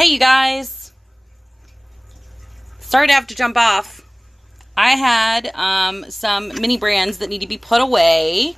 Hey, you guys. Sorry to have to jump off. I had um, some mini brands that need to be put away.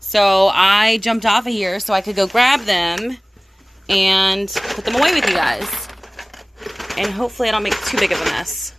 So I jumped off of here so I could go grab them and put them away with you guys. And hopefully I don't make too big of a mess.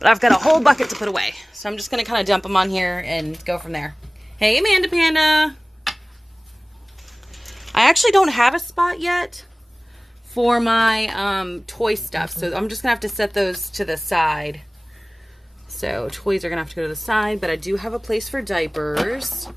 But I've got a whole bucket to put away. So I'm just going to kind of dump them on here and go from there. Hey, Amanda Panda. I actually don't have a spot yet for my um, toy stuff. So I'm just going to have to set those to the side. So toys are going to have to go to the side. But I do have a place for diapers.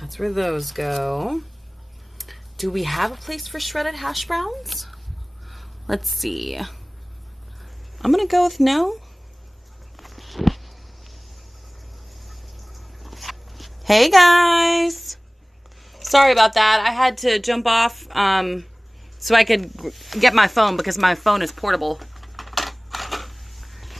That's where those go. Do we have a place for shredded hash browns? Let's see. I'm going to go with no. Hey guys. Sorry about that. I had to jump off um, so I could get my phone because my phone is portable.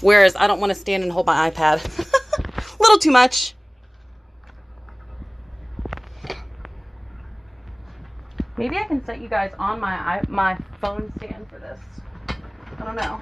Whereas I don't want to stand and hold my iPad. A little too much. Maybe I can set you guys on my my phone stand for this. I don't know.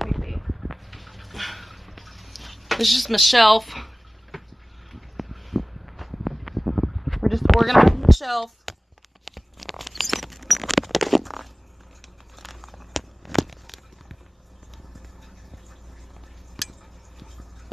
Let me see. This is just my shelf. We're just organizing the shelf.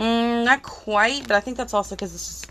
Mm, not quite, but I think that's also because this is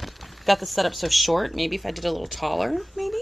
got the setup so short. Maybe if I did a little taller, maybe.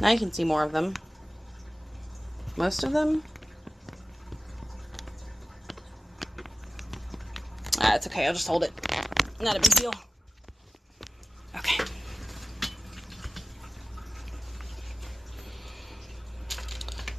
Now you can see more of them. Most of them. Ah, it's okay. I'll just hold it. Not a big deal. Okay.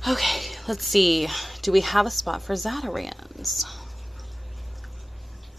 Okay, let's see. Do we have a spot for Zatarain's?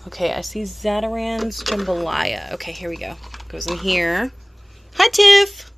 Okay, I see Zatarain's Jambalaya. Okay, here we go. Goes in here. Hi, Tiff.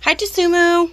Hi, Tsumu.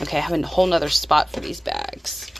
Okay, I have a whole nother spot for these bags,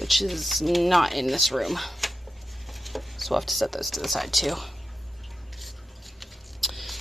which is not in this room. So we'll have to set those to the side too.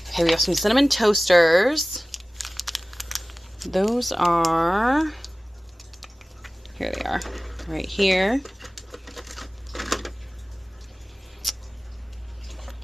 Okay, we have some cinnamon toasters. Those are, here they are, right here.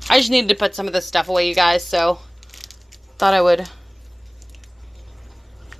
I just needed to put some of this stuff away, you guys, so thought I would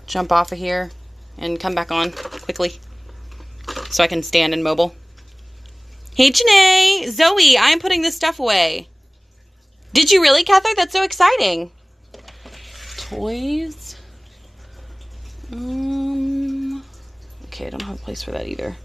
jump off of here and come back on quickly so I can stand and mobile. Hey, Janae! Zoe, I'm putting this stuff away. Did you really, Cather? That's so exciting. Toys. Um, okay, I don't have a place for that either.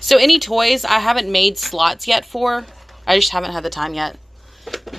So any toys I haven't made slots yet for. I just haven't had the time yet.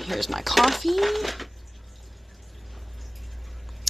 Here's my coffee.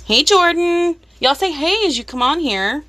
Hey, Jordan. Y'all say hey as you come on here.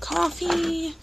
Coffee.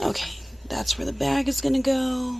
Okay, that's where the bag is going to go.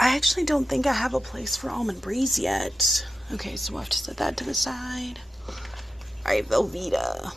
I actually don't think I have a place for Almond Breeze yet. Okay, so we'll have to set that to the side. Alright, Velveeta.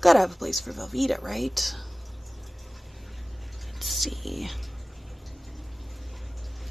Gotta have a place for Velveeta, right? Let's see.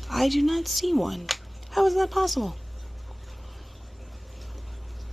I do not see one. How is that possible?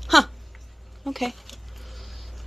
Huh. Okay.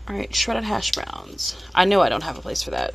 Alright, shredded hash browns. I know I don't have a place for that.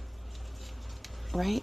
Right?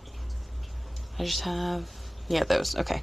I just have. Yeah, those. Okay.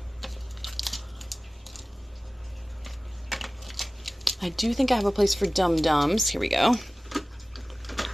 I do think I have a place for Dum Dums. Here we go.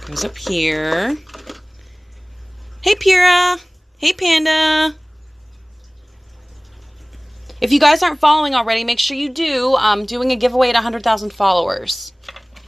Goes up here. Hey, Pira. Hey, Panda. If you guys aren't following already, make sure you do. I'm doing a giveaway at 100,000 followers.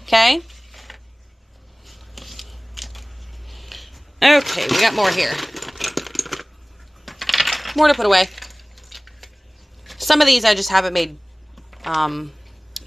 Okay? Okay, we got more here. More to put away. Some of these I just haven't made um,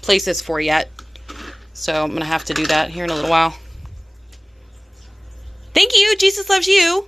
places for yet. So I'm going to have to do that here in a little while. Jesus loves you.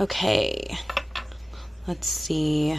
Okay. Let's see.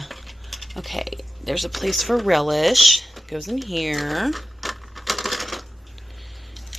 Okay. There's a place for relish. Goes in here.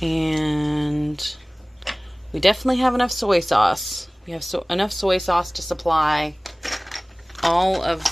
And We definitely have enough soy sauce. We have so enough soy sauce to supply all of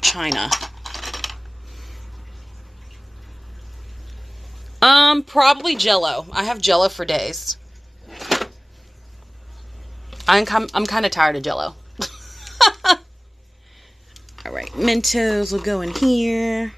China. Um, probably Jello. I have Jello for days. I'm I'm kind of tired of Jello. All right, Mentos will go in here.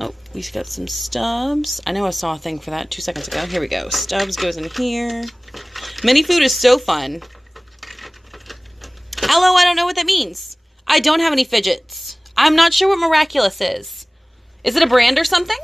Oh, we have got some Stubb's. I know I saw a thing for that two seconds ago. Here we go. Stubb's goes in here. Mini food is so fun. Hello, I don't know what that means. I don't have any fidgets. I'm not sure what miraculous is. Is it a brand or something?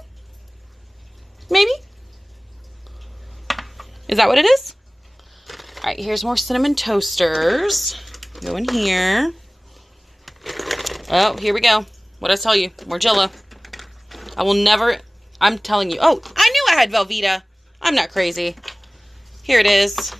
Maybe? Is that what it is? All right, here's more cinnamon toasters. Go in here. Oh, here we go. What I tell you? More jello. I will never, I'm telling you. Oh, I knew I had Velveeta. I'm not crazy. Here it is.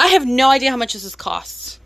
I have no idea how much this costs.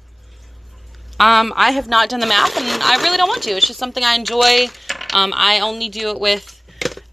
Um, I have not done the math and I really don't want to. It's just something I enjoy. Um, I only do it with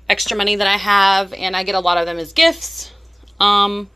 extra money that I have and I get a lot of them as gifts. Um,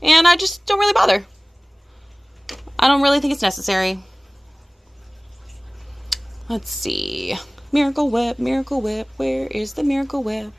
and I just don't really bother. I don't really think it's necessary. Let's see. Miracle Whip, Miracle Whip. Where is the Miracle Whip?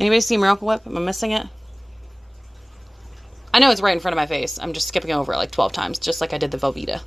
Anybody see Miracle Whip? Am I missing it? I know it's right in front of my face. I'm just skipping over it like 12 times, just like I did the Velveeta.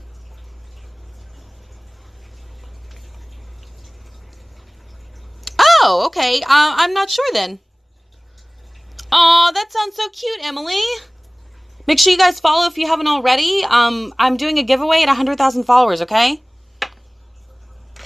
Oh, okay. Uh, I'm not sure then. Oh, that sounds so cute, Emily. Make sure you guys follow if you haven't already. Um, I'm doing a giveaway at 100,000 followers, okay?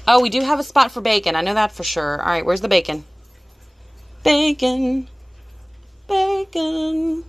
Oh, we do have a spot for bacon. I know that for sure. All right, where's the bacon? Bacon. Bacon.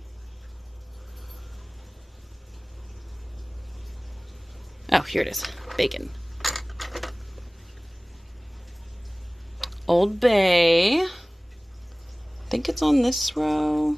Oh, here it is. Bacon. Old Bay. I think it's on this row.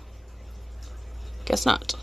Guess not.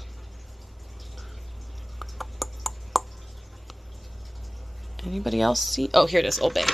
Anybody else see? Oh, here it is. Old Bay.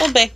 Old Bay.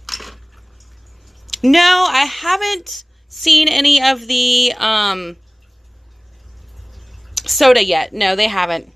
No, I haven't seen any of the um, soda yet. No, they haven't.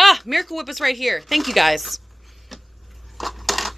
Ah, Miracle Whip is right here. Thank you guys.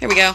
Here we go.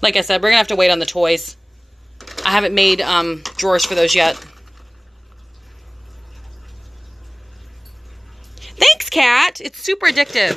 Like I said, we're going to have to wait on the toys. I haven't made um, drawers for those yet. Thanks, Kat. It's super addictive.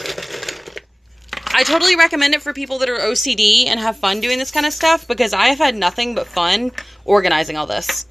I totally recommend it for people that are OCD and have fun doing this kind of stuff because I have had nothing but fun organizing all this.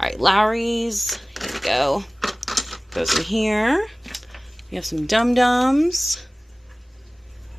All right, Lawry's. Here we go. Goes in here. We have some Dum Dums.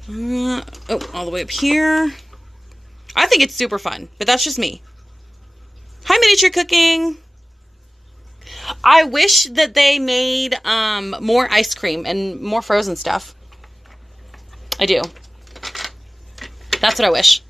Uh, oh, all the way up here. I think it's super fun, but that's just me. Hi, miniature cooking. I wish that they made um, more ice cream and more frozen stuff. I do. That's what I wish.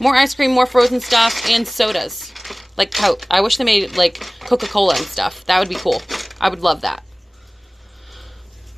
More ice cream, more frozen stuff, and sodas. Like Coke. I wish they made like Coca-Cola and stuff. That would be cool. I would love that.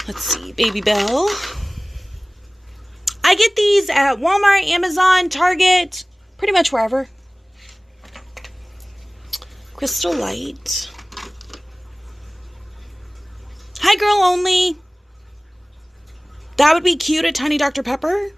Let's see. Babybel. I get these at Walmart, Amazon, Target, pretty much wherever. Crystal Light. Hi, girl only. That would be cute at Tiny Dr. Pepper.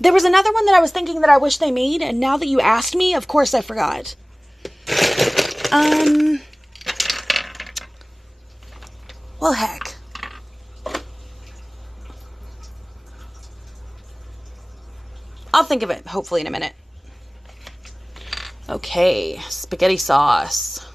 There was another one that I was thinking that I wish they made, and now that you asked me, of course I forgot. Um. Well, heck. I'll think of it hopefully in a minute. Okay, spaghetti sauce.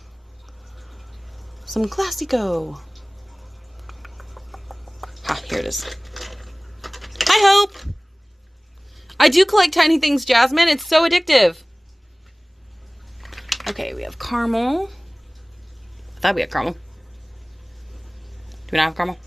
Some Classico. Ah, here it is. Hi, Hope. I do collect tiny things, Jasmine. It's so addictive. Okay, we have caramel. I thought we had caramel. Do we not have caramel?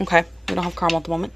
Okay, we don't have caramel at the moment.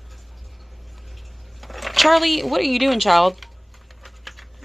Charlie, what are you doing, child?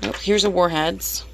Oh, here's a Warheads.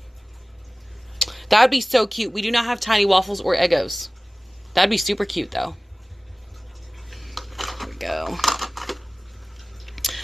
That would be so cute. We do not have tiny waffles or Eggos. That'd be super cute, though. Go.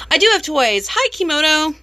I do have toys. Hi, Kimono.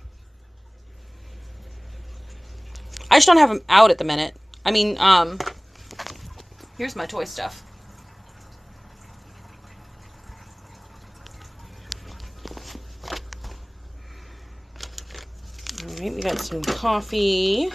I just don't have them out at the minute. I mean, um, here's my toy stuff. All right, we got some coffee.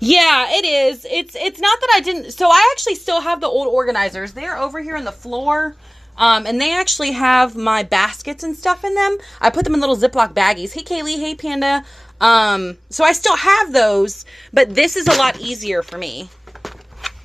Yeah, it is. It's it's not that I didn't. So I actually still have the old organizers. They're over here on the floor. Um, and they actually have my baskets and stuff in them. I put them in little Ziploc baggies. Hey, Kaylee. Hey, Panda. Um, so I still have those, but this is a lot easier for me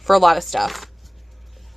for a lot of stuff.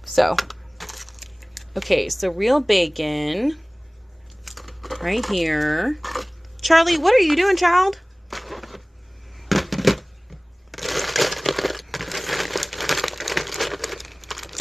So, okay, so real bacon right here. Charlie, what are you doing, child?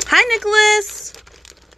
Hi, Nicholas.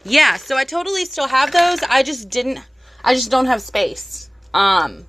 Yeah, so I totally still have those. I just didn't I just don't have space. Um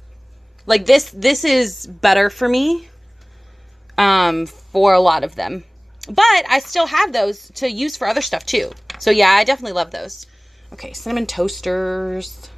like this this is better for me um for a lot of them. But I still have those to use for other stuff too. So yeah, I definitely love those. Okay, cinnamon toasters.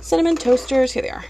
Cinnamon toasters. Here they are.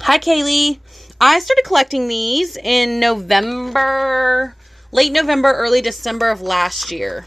Hi, Kaylee. I started collecting these in November, late November, early December of last year.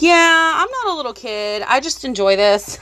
Yeah, I'm not a little kid. I just enjoy this.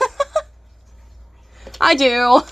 I do.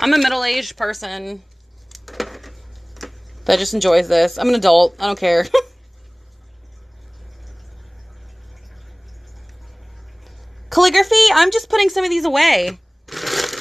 I'm a middle aged person that just enjoys this. I'm an adult. I don't care. Calligraphy, I'm just putting some of these away.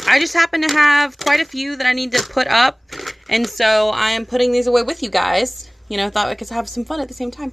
I just happen to have quite a few that I need to put up. And so I am putting these away with you guys. You know, I thought I could have some fun at the same time.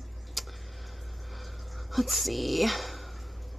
Let's see.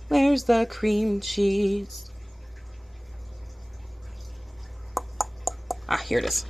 Where's the cream cheese? Ah, here it is.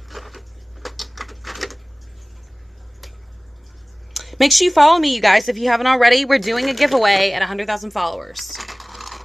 Make sure you follow me, you guys, if you haven't already. We're doing a giveaway at 100,000 followers.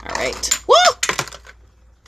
All right. Woo!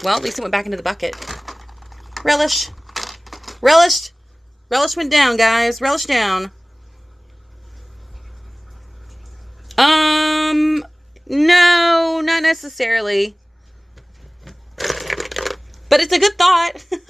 Well, at least it went back into the bucket. Relish. Relish. Relish went down, guys. Relish down. Um, no, not necessarily. But it's a good thought.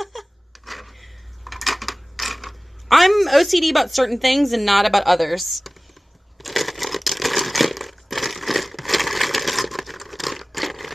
I'm OCD about certain things and not about others.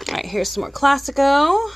All right, here's some more Classico.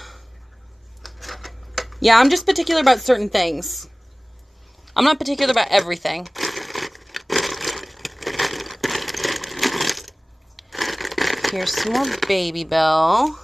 Yeah, I'm just particular about certain things. I'm not particular about everything. Here's some more Babybel.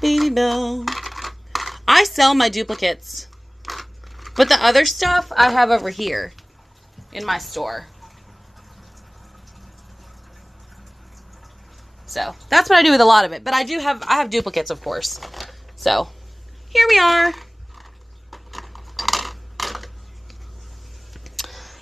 Baby Bell. I sell my duplicates. But the other stuff I have over here in my store. So that's what I do with a lot of it. But I do have I have duplicates, of course. So here we are.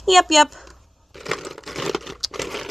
Yep, yep.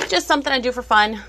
Just something I do for fun.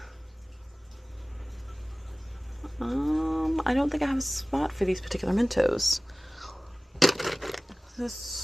Um, I don't think I have a spot for these particular Mentos. This.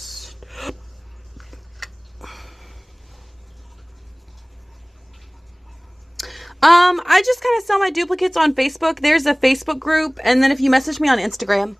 Um, I just kind of sell my duplicates on Facebook. There's a Facebook group, and then if you message me on Instagram.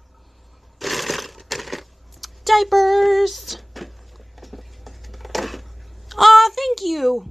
Diapers. Aw, thank you.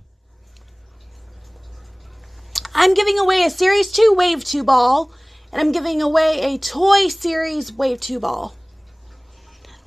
I'm giving away a Series 2 Wave 2 ball, and I'm giving away a Toy Series Wave 2 ball.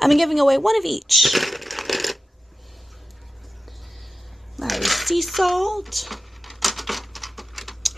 I'm giving away one of each. My sea salt.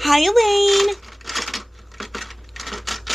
Hi, Elaine.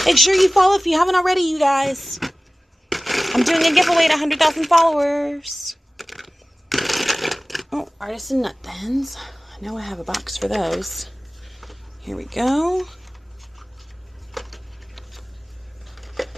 Make sure you follow if you haven't already, you guys. I'm doing a giveaway to 100,000 followers. Oh, artisan nut thins. I know I have a box for those. Here we go.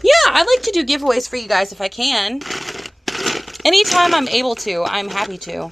Yeah, I like to do giveaways for you guys if I can. Anytime I'm able to, I'm happy to.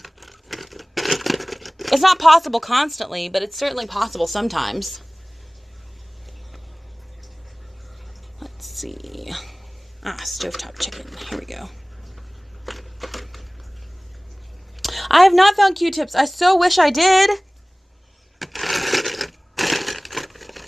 It's not possible constantly, but it's certainly possible sometimes. Let's see. Ah, stovetop chicken. Here we go. I have not found Q-tips. I so wish I did.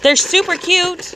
They're super cute.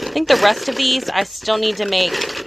I think the rest of these I still need to make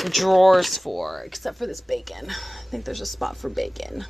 drawers for, except for this bacon. I think there's a spot for bacon.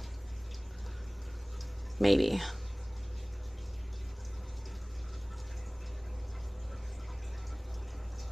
Maybe.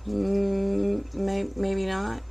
Mm, may, maybe not.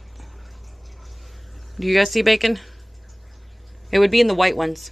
Do you guys see bacon? It would be in the white ones.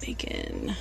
Bacon.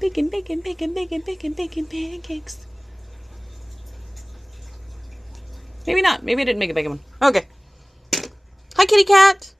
Bacon, bacon, bacon, bacon, bacon, bacon, pancakes. Maybe not. Maybe I didn't make a bacon one. Okay. Hi, kitty cat.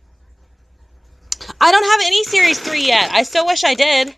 I don't have any Series 3 yet. I so wish I did.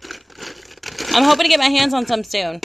I'm hoping to get my hands on some soon.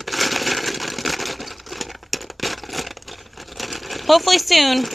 Hopefully soon.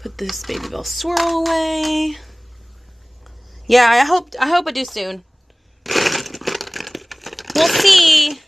Put this Babybel swirl away. Yeah, I hope I hope I do soon. We'll see.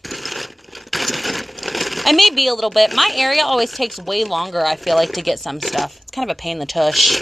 I may be a little bit. My area always takes way longer, I feel like, to get some stuff. It's kind of a pain in the tush.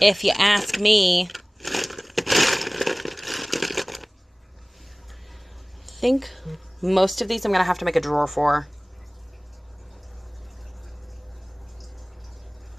If you ask me. I think most of these I'm going to have to make a drawer for.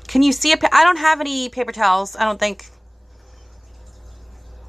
Can you see a? I don't have any paper towels. I don't think.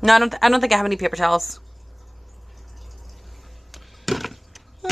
No, I don't. I don't think I have any paper towels. Um,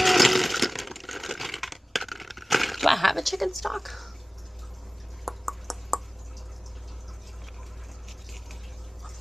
do I have a chicken stock?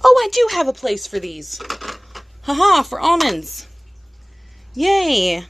Oh, I do have a place for these. Haha, for almonds. Yay.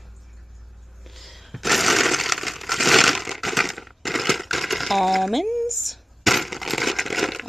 Almonds.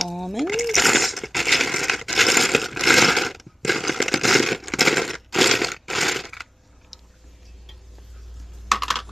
Almonds.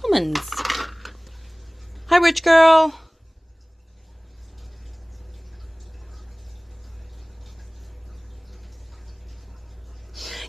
Almonds. Hi, rich girl.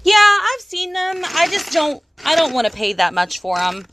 Yeah, I've seen them. I just don't I don't want to pay that much for them.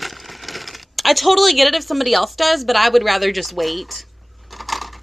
I totally get it if somebody else does, but I would rather just wait.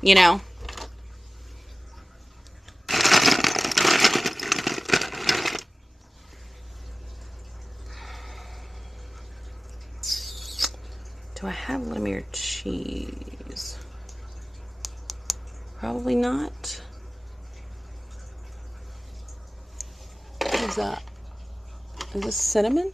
You know? Do I have Lemire cheese? Probably not. What is that? Is this cinnamon?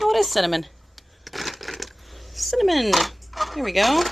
Oh, it is cinnamon. Cinnamon. Here we go.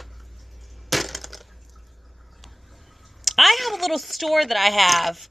I have a little store that I have.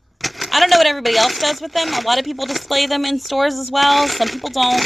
I don't know what everybody else does with them. A lot of people display them in stores as well. Some people don't.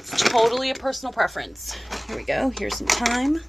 It's totally a personal preference. Here we go. Here's some thyme.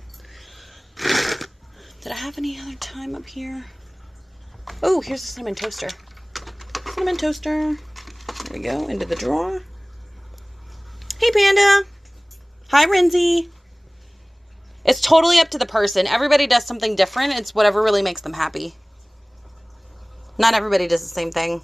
Did I have any other thyme up here? Oh, here's a cinnamon toaster. Cinnamon toaster. We go. Into the drawer. Hey, Panda. Hi, Renzi. It's totally up to the person. Everybody does something different. It's whatever really makes them happy. Not everybody does the same thing.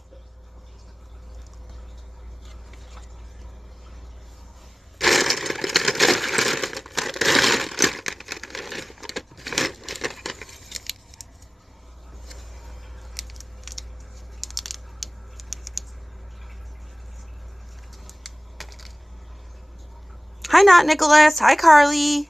Hi, Not Nicholas. Hi, Carly.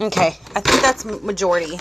Okay, I think that's majority.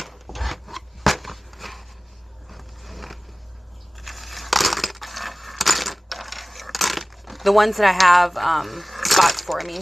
The ones that I have um, spots for me.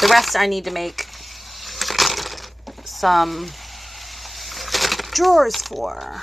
The rest I need to make some drawers for.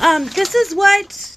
Um, this is what.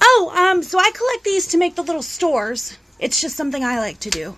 Oh, um, so I collect these to make the little stores. It's just something I like to do.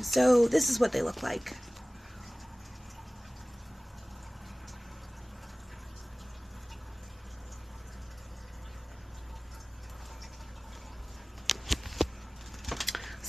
So this is what they look like.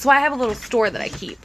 So I have a little store that I keep.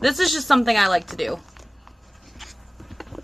This is just something I like to do.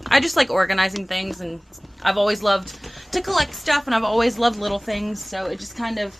I just like organizing things and I've always loved to collect stuff and I've always loved little things, so it just kind of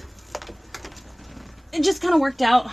it just kind of worked out.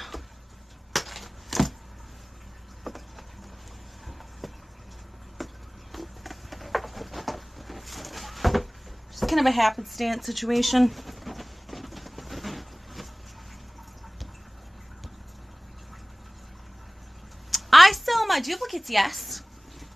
Of a happenstance situation. I sell my duplicates, yes.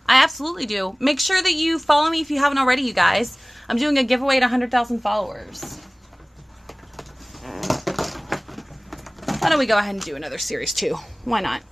I absolutely do. Make sure that you follow me if you haven't already, you guys. I'm doing a giveaway to 100,000 followers. Why don't we go ahead and do another series too? Why not?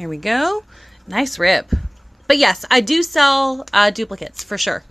Here we go. Nice rip. But yes, I do sell uh, duplicates for sure.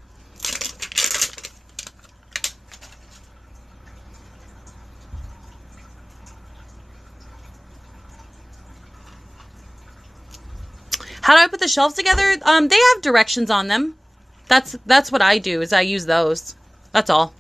How do I put the shelves together? Um, they have directions on them. That's that's what I do. Is I use those. That's all.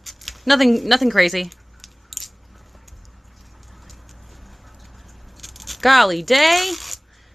Nothing nothing crazy. Golly day.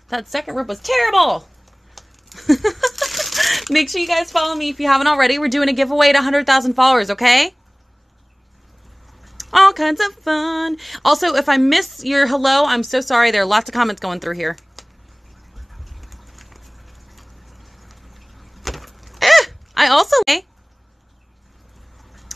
That second rip was terrible. Make sure you guys follow me if you haven't already. We're doing a giveaway to 100,000 followers, okay? All kinds of fun. Also, if I miss your hello, I'm so sorry. There are lots of comments going through here. Eh, I also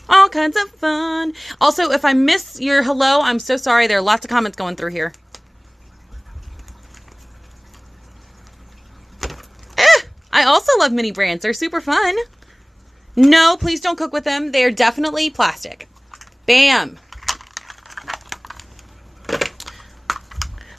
all kinds of fun. Also, if I miss your hello, I'm so sorry. There are lots of comments going through here. Eh, I also love mini brands. They're super fun. No, please don't cook with them. They are definitely plastic. Bam.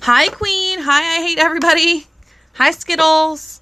Hi, Queen. Hi, I hate everybody. Hi, Skittles.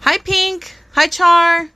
Hi, Pink. Hi, Char.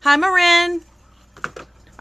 Hi, Marin.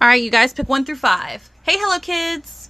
All right, you guys pick one through five. Hey, hello, kids.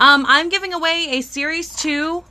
Um, I'm giving away a Series 2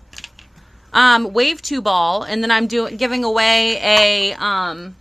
um, Wave 2 ball, and then I'm doing giving away a um,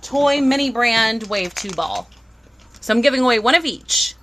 toy mini brand Wave 2 ball. So I'm giving away one of each.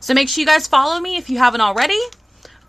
So make sure you guys follow me if you haven't already,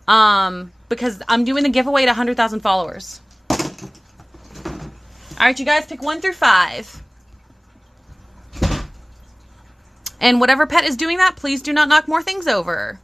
um, because I'm doing the giveaway to 100,000 followers. All right, you guys pick one through five. And whatever pet is doing that, please do not knock more things over.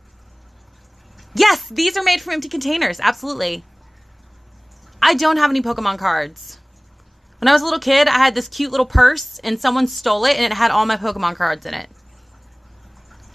Yes, these are made from empty containers. Absolutely. I don't have any Pokemon cards. When I was a little kid, I had this cute little purse and someone stole it and it had all my Pokemon cards in it.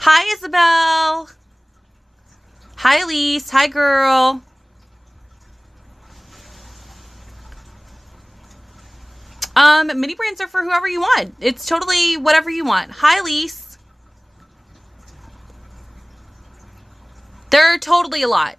Hi, Isabel. Hi, Elise. Hi, girl. Um, mini brands are for whoever you want. It's totally whatever you want. Hi, Elise. They're totally a lot.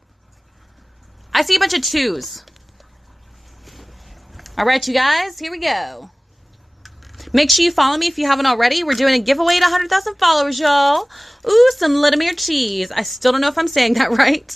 I see a bunch of twos. All right, you guys, here we go. Make sure you follow me if you haven't already. We're doing a giveaway to 100,000 followers, y'all. Ooh, some Litomere cheese. I still don't know if I'm saying that right.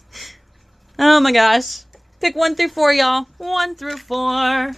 Oh my gosh. Pick one through four, y'all. One through four.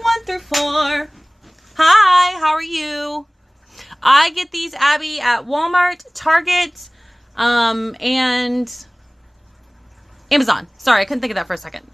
One through four. Hi, how are you? I get these, Abby, at Walmart, Target, um, and Amazon. Sorry, I couldn't think of that for a second.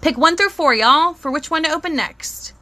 Pick one through four, y'all, for which one to open next.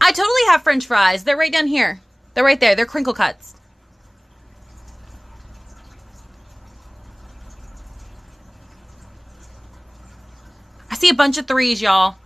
I totally have french fries. They're right down here. They're right there. They're crinkle cuts. I see a bunch of threes, y'all.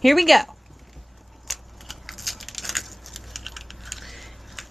Here we go.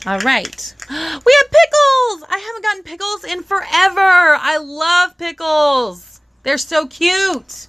All right. We have pickles. I haven't gotten pickles in forever. I love pickles. They're so cute.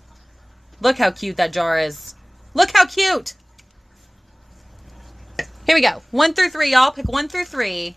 Look how cute that jar is. Look how cute. Here we go. One through three, y'all. Pick one through three.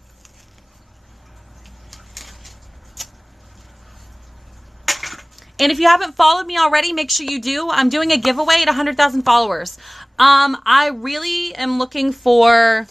And if you haven't followed me already, make sure you do. I'm doing a giveaway at 100,000 followers. Um, I really am looking for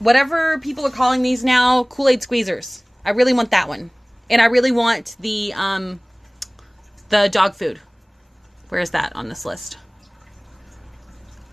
whatever people are calling these now, Kool-Aid squeezers. I really want that one. And I really want the um the dog food. Where is that on this list?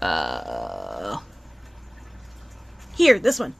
Uh Here, this one.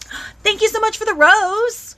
Thank you so much for the rose.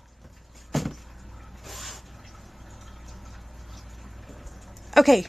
Okay,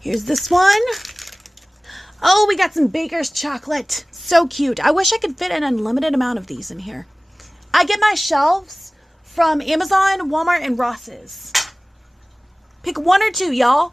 here's this one. Oh, we got some Baker's chocolate. So cute. I wish I could fit an unlimited amount of these in here. I get my shelves from Amazon, Walmart, and Ross's. Pick one or two, y'all.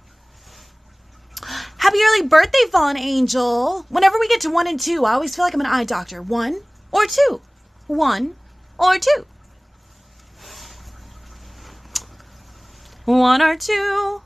Happy early birthday, Fallen Angel. Whenever we get to one and two, I always feel like I'm an eye doctor. One or two. One or two. One or two. All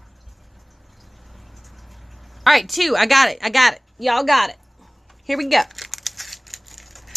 right, two. I got it. I got it. Y'all got it. Here we go.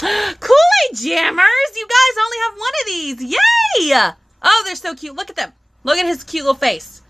Kool-Aid Jammers! You guys only have one of these. Yay! Oh, they're so cute. Look at them. Look at his cute little face.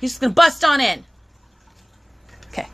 He's just gonna bust on in. Okay.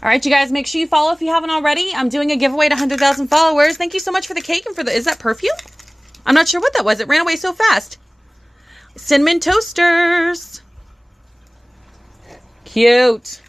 All right, you guys, make sure you follow if you haven't already. I'm doing a giveaway to 100,000 followers. Thank you so much for the cake and for the. Is that perfume? I'm not sure what that was. It ran away so fast. Cinnamon toasters. Cute.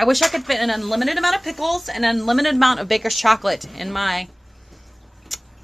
I wish I could fit an unlimited amount of pickles and an unlimited amount of baker's chocolate in my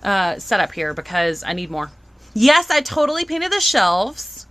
uh, setup here because I need more. Yes, I totally painted the shelves.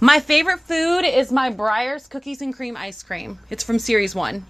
My favorite food is my Breyers cookies and cream ice cream. It's from series one.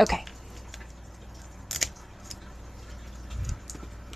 Okay.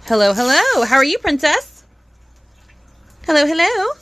Hello, hello. How are you, princess? Hello, hello.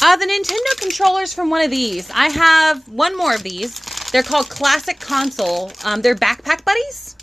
Uh, the Nintendo controllers from one of these. I have one more of these. They're called Classic Console. Um, they're backpack buddies.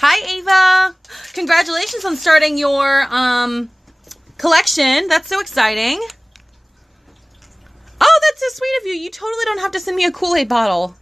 Hi, Ava. Congratulations on starting your um, collection. That's so exciting. Oh, that's so sweet of you. You totally don't have to send me a Kool-Aid bottle.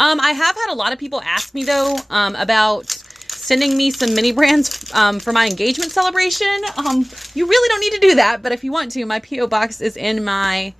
Um, I have had a lot of people ask me though um, about sending me some mini brands um, for my engagement celebration. Um, you really don't need to do that, but if you want to, my PO box is in my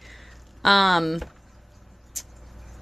um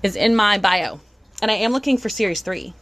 is in my bio, and I am looking for series three.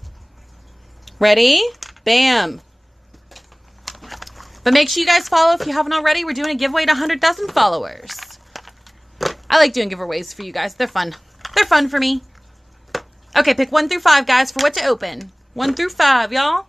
Ready? Bam. But make sure you guys follow if you haven't already. We're doing a giveaway to 100,000 followers. I like doing giveaways for you guys. They're fun. They're fun for me. Okay, pick one through five, guys, for what to open. One through five, y'all.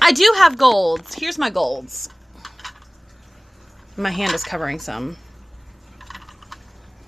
I do have golds. Here's my golds. My hand is covering some.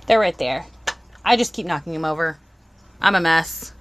They're right there. I just keep knocking them over. I'm a mess.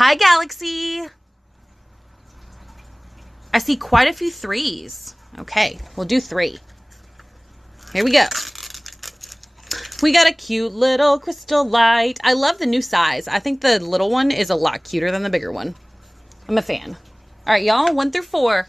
Hi, Galaxy. I see quite a few threes. Okay, we'll do three. Here we go. We got a cute little crystal light. I love the new size. I think the little one is a lot cuter than the bigger one. I'm a fan. All right, y'all, one through four.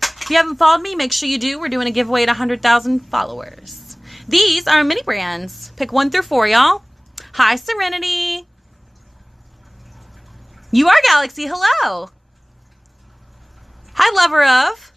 If you haven't followed me, make sure you do. We're doing a giveaway to 100,000 followers. These are mini brands. Pick one through four, y'all. Hi, Serenity. You are Galaxy. Hello. Hi, lover of.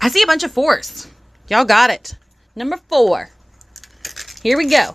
I see a bunch of fours. Y'all got it. Number four. Here we go.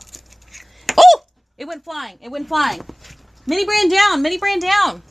Oh! It went flying. It went flying. Mini brand down. Mini brand down.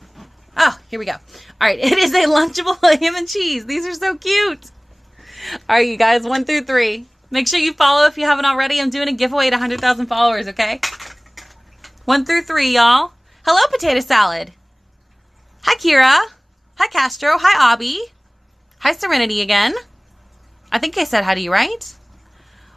Oh, here we go. All right, it is a Lunchable ham and cheese. These are so cute. All right, you guys, one through three. Make sure you follow if you haven't already. I'm doing a giveaway to 100,000 followers, okay? One through three, y'all. Hello, potato salad. Hi, Kira. Hi, Castro. Hi, Abby. Hi, Serenity again. I think I said hi to you, right?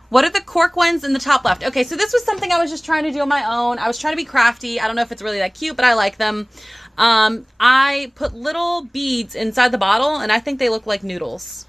What are the cork ones in the top left? Okay, so this was something I was just trying to do on my own. I was trying to be crafty. I don't know if it's really that cute, but I like them. Um, I put little beads inside the bottle, and I think they look like noodles.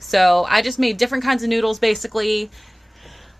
So I just made different kinds of noodles, basically.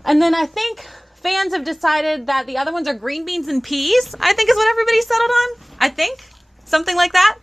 And then I think fans have decided that the other ones are green beans and peas, I think is what everybody settled on. I think. Something like that.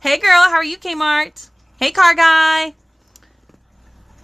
Hey, girl, how are you, Kmart? Hey, car guy.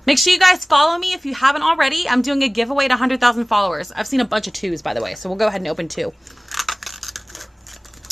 Make sure you guys follow me if you haven't already. I'm doing a giveaway to 100,000 followers. I've seen a bunch of twos, by the way, so we'll go ahead and open two.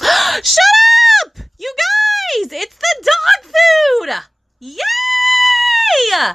Shut up! You guys! It's the dog food! Yay!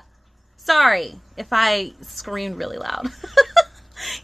Sorry if I screamed really loud.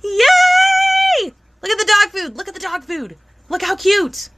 Yay! Look at the dog food. Look at the dog food. Look how cute.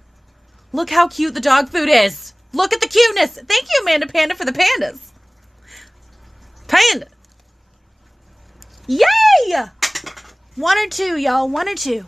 Look how cute the dog food is. Look at the cuteness. Thank you, Amanda Panda, for the pandas. Panda. Yay! One or two, y'all. One or two.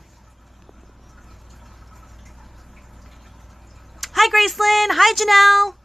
Hi, Gracelyn. Hi, Janelle.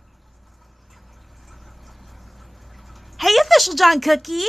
Hey, official John Cookie.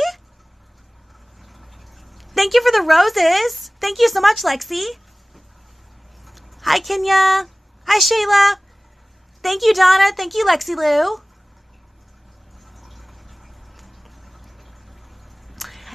Thank you for the roses. Thank you so much, Lexi. Hi, Kenya. Hi, Shayla. Thank you, Donna. Thank you, Lexi Lou.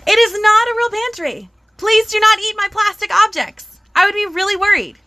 It is not a real pantry. Please do not eat my plastic objects. I would be really worried.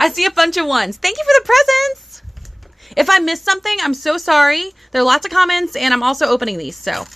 I see a bunch of ones. Thank you for the presents. If I missed something, I'm so sorry. There are lots of comments, and I'm also opening these. So,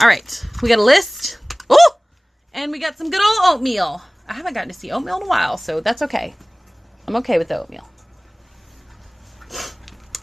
all right, we got a list. Oh, and we got some good old oatmeal. I haven't gotten to see oatmeal in a while, so that's okay. I'm okay with the oatmeal.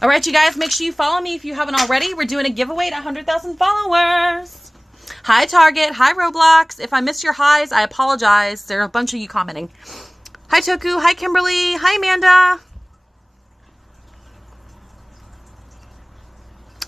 All right, you guys, make sure you follow me if you haven't already. We're doing a giveaway to 100,000 followers. Hi, Target. Hi, Roblox. If I missed your highs, I apologize. There are a bunch of you commenting. Hi, Toku. Hi, Kimberly. Hi, Amanda.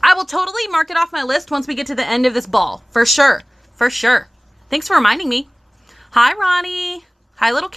I will totally mark it off my list once we get to the end of this ball. For sure. For sure. Thanks for reminding me. Hi, Ronnie. Hi, little.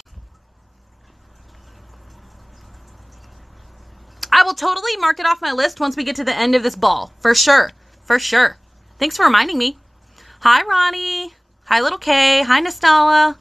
I will totally mark it off my list once we get to the end of this ball. For sure. For sure. Thanks for reminding me. Hi, Ronnie. Hi, little K. Hi, Nastala.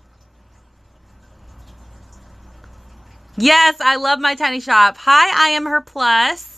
Yes, I love my tiny shop. Hi, I am her plus.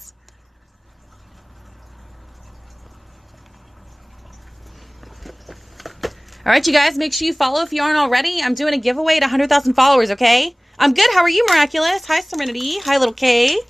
All right, you guys, make sure you follow if you aren't already. I'm doing a giveaway to 100,000 followers, okay? I'm good. How are you, Miraculous? Hi, Serenity. Hi, little K.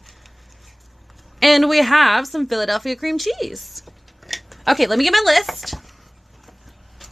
And we have some Philadelphia cream cheese. Okay, let me get my list.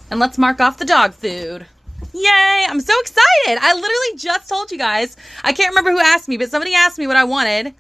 And let's mark off the dog food. Yay! I'm so excited. I literally just told you guys. I can't remember who asked me, but somebody asked me what I wanted.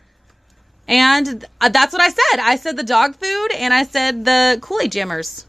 And uh, that's what I said. I said the dog food and I said the Kool Aid jammers.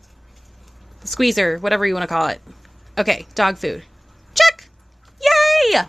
Squeezer, whatever you want to call it. Okay, dog food. Check! Yay!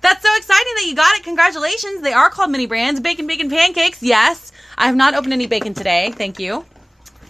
That's so exciting that you got it. Congratulations. They are called mini brands. Bacon, bacon, pancakes. Yes. I have not opened any bacon today. Thank you.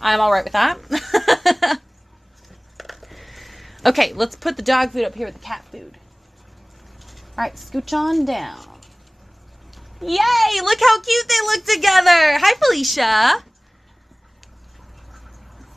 I'm all right with that. okay, let's put the dog food up here with the cat food. All right, scooch on down. Yay! Look how cute they look together. Hi, Felicia.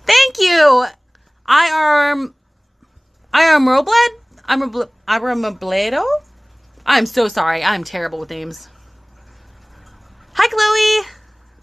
Thank you. I am. I am Robled. I'm a. I'm a Bledo. I'm so sorry. I'm terrible with names. Hi, Chloe.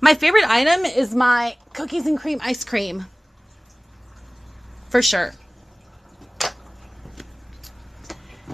My favorite item is my cookies and cream ice cream. For sure.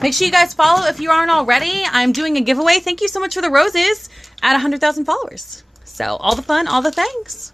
Make sure you guys follow if you aren't already. I'm doing a giveaway. Thank you so much for the roses at 100,000 followers. So, all the fun, all the thanks.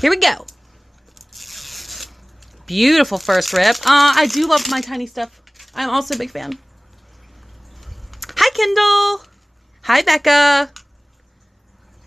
Here we go. Beautiful first rip. Uh, I do love my tiny stuff. I'm also a big fan. Hi, Kendall. Hi, Becca.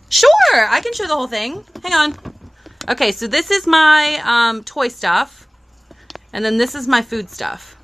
Sure, I can show the whole thing. Hang on. Okay, so this is my um, toy stuff. And then this is my food stuff.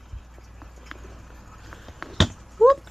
Whoop.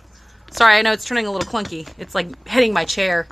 Sorry, I know it's turning a little clunky. It's like hitting my chair.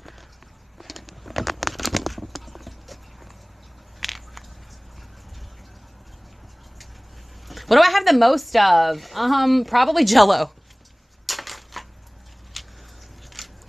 What do I have the most of? Um, probably Jello.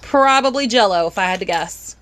Probably Jello, if I had to guess.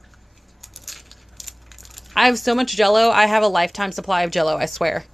I have so much Jello. I have a lifetime supply of Jello. I swear.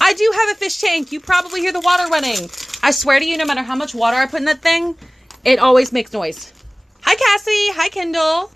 I do have a fish tank. You probably hear the water running. I swear to you, no matter how much water I put in that thing, it always makes noise. Hi, Cassie. Hi, Kendall.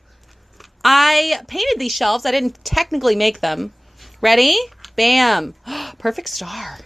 I painted these shelves. I didn't technically make them. Ready? Bam. Perfect star.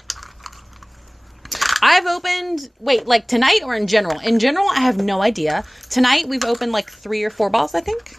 I've opened, wait, like tonight or in general? In general, I have no idea. Tonight, we've opened like three or four balls, I think.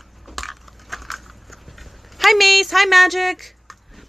Hi, Mace. Hi, Magic.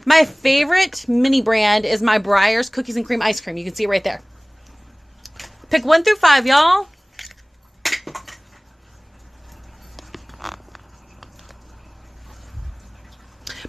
My favorite mini brand is my Breyers Cookies and Cream Ice Cream. You can see it right there. Pick one through five, y'all.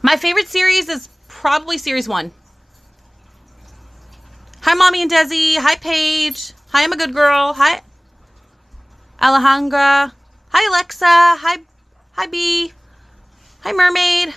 My favorite series is probably series one. Hi, Mommy and Desi. Hi, Paige. Hi, I'm a good girl. Hi, Alejandra. Hi, Alexa. Hi, hi, B. Hi, Mermaid.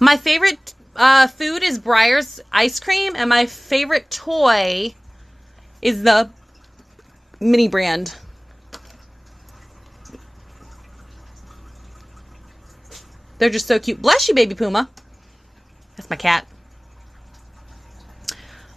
My favorite uh, food is Breyers ice cream, and my favorite toy is the mini brand. They're just so cute. Bless you, baby Puma. That's my cat.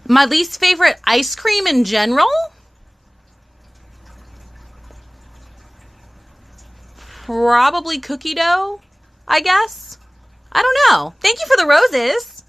My least favorite ice cream in general? Probably cookie dough, I guess. I don't know. Thank you for the roses.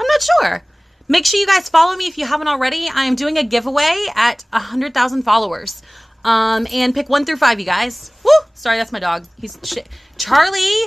I'm not sure. Make sure you guys follow me if you haven't already. I am doing a giveaway at 100,000 followers. Um, and pick one through five, you guys. Woo! Sorry, that's my dog. He's sh- Charlie.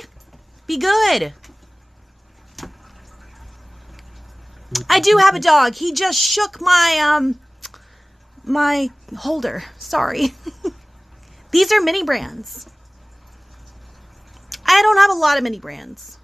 Be good. I do have a dog. He just shook my um my holder. Sorry. These are mini brands. I don't have a lot of mini brands.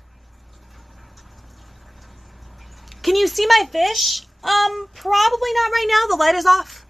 Can you see my fish? Um, probably not right now. The light is off.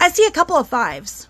I see a couple of fives.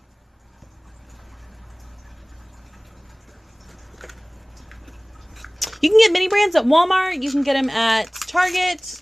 You can get mini brands at Walmart. You can get them at Target.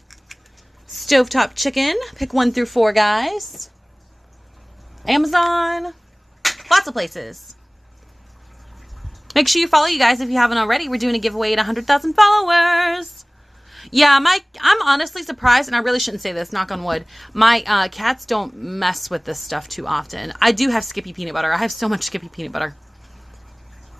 Stovetop Chicken. Pick one through four, guys. Amazon. Lots of places. Make sure you follow you guys if you haven't already. We're doing a giveaway at 100,000 followers. Yeah, my I'm honestly surprised, and I really shouldn't say this. Knock on wood. My uh, cats don't mess with this stuff too often. I do have Skippy peanut butter. I have so much Skippy peanut butter.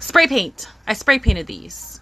Spray paint. I spray painted these.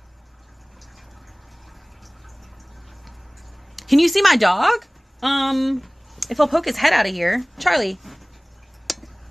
Can you see my dog? Um, if he'll poke his head out of here, Charlie.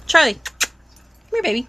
Charlie, come here, baby.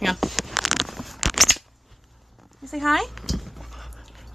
Yeah. You say hi.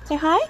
Say hi.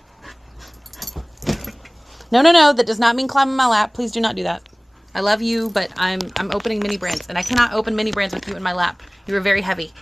No, no, no. That does not mean climb on my lap. Please do not do that. I love you, but I'm I'm opening mini brands, and I cannot open mini brands with you in my lap. You are very heavy.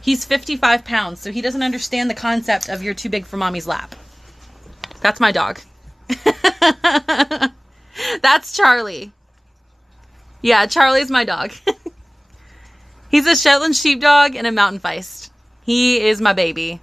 He's 55 pounds, so he doesn't understand the concept of you're too big for mommy's lap. That's my dog. That's Charlie. Yeah, Charlie's my dog. He's a Shetland sheepdog and a mountain feist. He is my baby.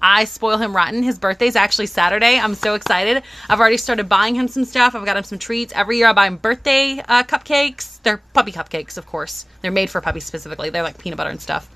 I spoil him rotten. His birthday's actually Saturday. I'm so excited. I've already started buying him some stuff. I've got him some treats. Every year I buy him birthday uh, cupcakes. They're puppy cupcakes, of course. They're made for puppies specifically. They're like peanut butter and stuff.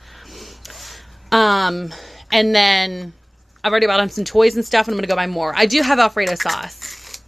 Um, and then I've already bought him some toys and stuff, and I'm gonna go buy more. I do have Alfredo sauce.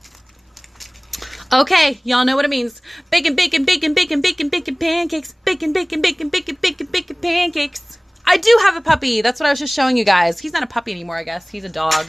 Okay, y'all know what it means. Bacon, bacon, bacon, bacon, bacon, bacon, pancakes. Bacon, bacon, bacon, bacon, bacon, bacon, pancakes. I do have a puppy. That's what I was just showing you guys. He's not a puppy anymore, I guess. He's a dog.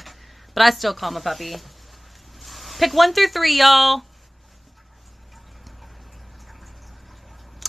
But I still call him a puppy. Pick one through three, y'all.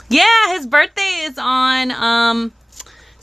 Yeah, his birthday is on um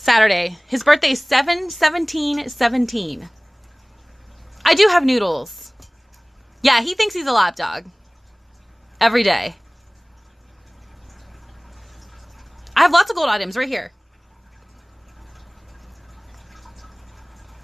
Saturday. His birthday is 7 17 17. I do have noodles. Yeah, he thinks he's a lap dog. Every day. I have lots of gold items right here.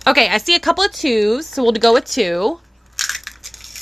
Okay, I see a couple of twos, so we'll go with two.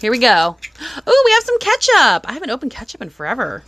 Here we go. Oh, we have some ketchup. I haven't opened ketchup in forever.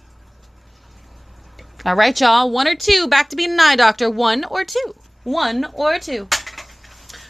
All right, y'all. One or two. Back to being an eye doctor. One or two. One or two.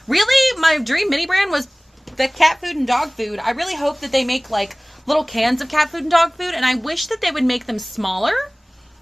Really, my dream mini brand was the cat food and dog food. I really hope that they make like little cans of cat food and dog food, and I wish that they would make them smaller,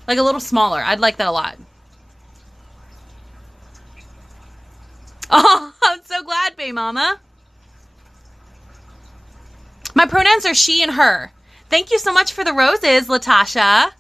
like a little smaller. I'd like that a lot. Oh, I'm so glad, Bay Mama. My pronouns are she and her. Thank you so much for the roses, Latasha.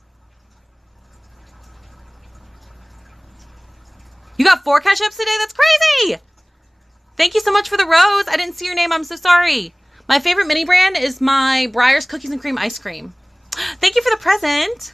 You got four ketchups today? That's crazy! Thank you so much for the rose. I didn't see your name. I'm so sorry. My favorite mini brand is my Breyers Cookies and Cream Ice Cream. Thank you for the present.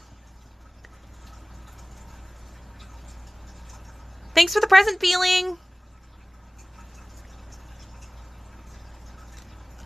Thanks for the present feeling.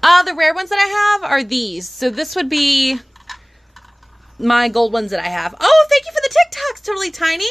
Uh, the rare ones that I have are these. So this would be my gold ones that I have. Oh, thank you for the TikToks, Totally Tiny.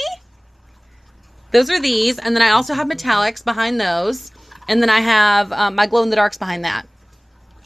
Those are these. And then I also have metallics behind those. And then I have um, my glow in the darks behind that.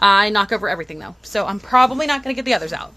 I knock over everything though. So I'm probably not going to get the others out.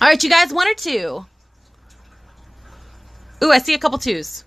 All right, you guys, one or two? Ooh, I see a couple twos.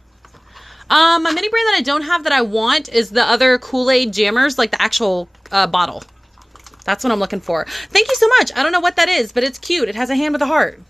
Um, a mini brand that I don't have that I want is the other Kool-Aid jammers, like the actual uh, bottle. That's what I'm looking for. Thank you so much. I don't know what that is, but it's cute. It has a hand with a heart.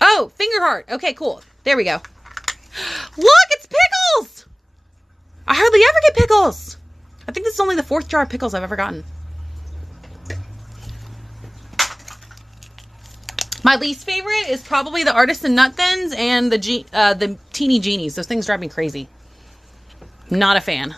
Oh, finger heart. Okay, cool. There we go. Look, it's pickles. I hardly ever get pickles. I think this is only the fourth jar of pickles I've ever gotten. My least favorite is probably the artisan nut thins and the uh, the teeny genies. Those things drive me crazy. Not a fan.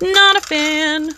Not a fan.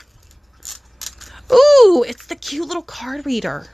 Ooh, it's the cute little card reader.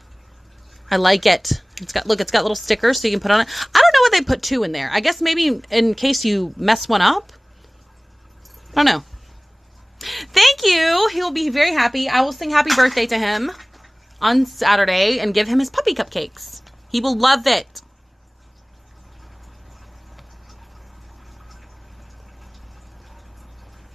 I like it. It's got look, it's got little stickers so you can put on it. They put two in there. I guess maybe in case you mess one up. I don't know. Thank you. He will be very happy. I will sing happy birthday to him on Saturday and give him his puppy cupcakes. He will love it.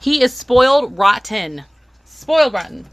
He is spoiled rotten. Spoiled rotten.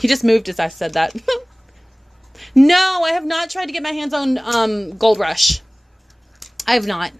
He just moved as I said that. no, I have not tried to get my hands on um, Gold Rush. I have not.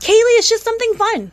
Kaylee, it's just something fun.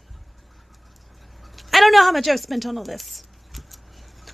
I don't know how much I've spent on all this.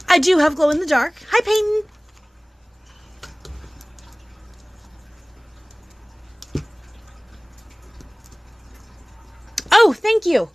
I do have glow in the dark. Hi, Peyton. Oh, thank you.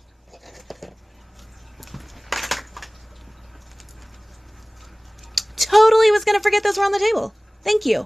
Totally was going to forget those were on the table. Thank you.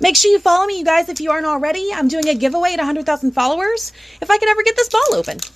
Make sure you follow me, you guys, if you aren't already. I'm doing a giveaway at 100,000 followers. If I can ever get this ball open.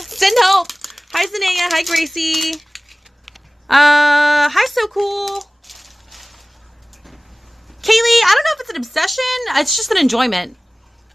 Send help. Hi, Zanaya. Hi, Gracie. Uh, hi, So Cool. Kaylee, I don't know if it's an obsession. It's just an enjoyment.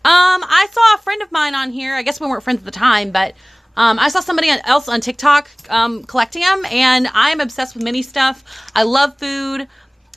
Um, I saw a friend of mine on here. I guess we weren't friends at the time, but um, I saw somebody else on TikTok um, collecting them, and I'm obsessed with mini stuff. I love food.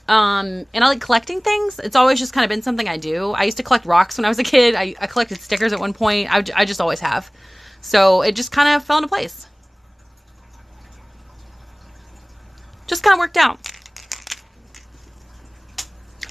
Um, and I like collecting things. It's always just kind of been something I do. I used to collect rocks when I was a kid. I, I collected stickers at one point. I, I just always have. So it just kind of fell into place. Just kind of worked out.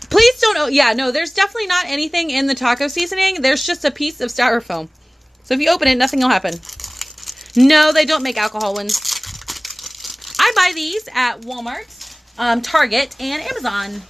Please don't. Oh, yeah, no, there's definitely not anything in the taco seasoning. There's just a piece of styrofoam. So if you open it, nothing will happen. No, they don't make alcohol ones. I buy these at Walmart um, Target, and Amazon.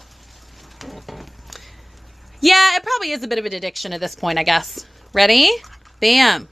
Yeah, it probably is a bit of an addiction at this point, I guess. Ready? Bam.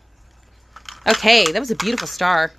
Okay, that was a beautiful star.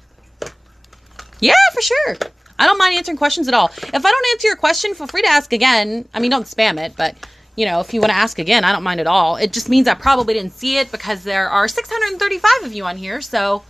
Yeah, for sure. I don't mind answering questions at all. If I don't answer your question, feel free to ask again. I mean, don't spam it, but you know, if you want to ask again, I don't mind at all. It just means I probably didn't see it because there are 635 of you on here, so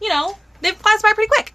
you know, they've passed by pretty quick.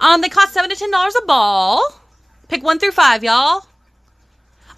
Um, they cost seven to ten dollars a ball. Pick one through five, y'all.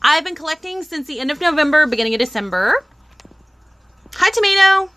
I've been collecting since the end of November, beginning of December. Hi, tomato.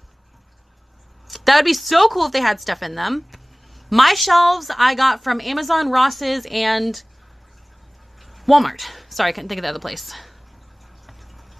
That would be so cool if they had stuff in them. My shelves I got from Amazon, Ross's, and Walmart. Sorry, I couldn't think of the other place.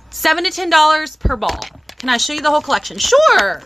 Seven to ten dollars per ball. Can I show you the whole collection? Sure.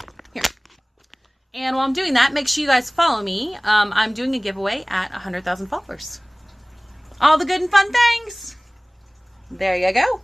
And while I'm doing that, make sure you guys follow me. Um, I'm doing a giveaway at 100,000 followers. All the good and fun things. There you go.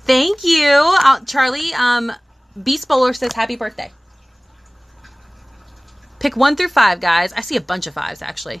Thank you. Uh, Charlie, um, Beast Bowler says happy birthday. Pick one through five, guys. I see a bunch of fives, actually.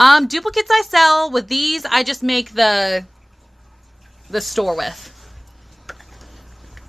Um, duplicates I sell. With these, I just make the the store with.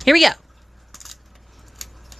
Here we go.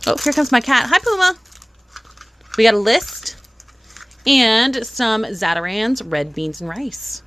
Oh, here comes my cat. Hi, Puma. We got a list and some Zatarain's, red beans and rice.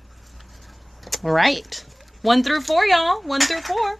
All right. One through four, y'all. One through four.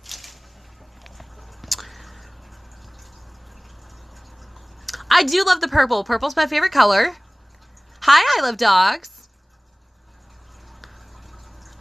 I do love the purple. Purple's my favorite color. Hi, I love dogs.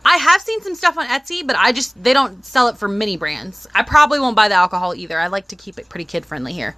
I have seen some stuff on Etsy, but I just they don't sell it for mini brands. I probably won't buy the alcohol either. I like to keep it pretty kid friendly here.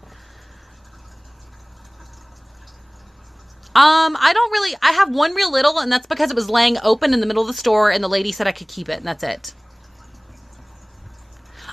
Um, I don't really I have one real little and that's because it was laying open in the middle of the store and the lady said I could keep it and that's it.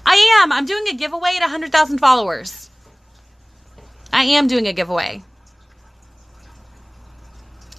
I am. I'm doing a giveaway at 100,000 followers. I am doing a giveaway.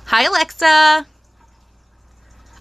Hi Alexa.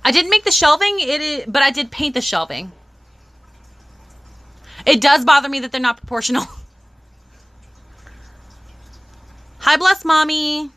I didn't make the shelving, it is, but I did paint the shelving. It does bother me that they're not proportional. Hi, bless mommy.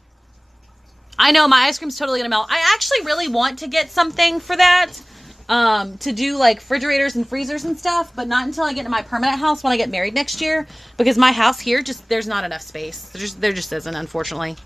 I know my ice cream's totally gonna melt. I actually really want to get something for that. Um, to do like refrigerators and freezers and stuff, but not until I get to my permanent house when I get married next year. Because my house here just there's not enough space. There just there just isn't, unfortunately.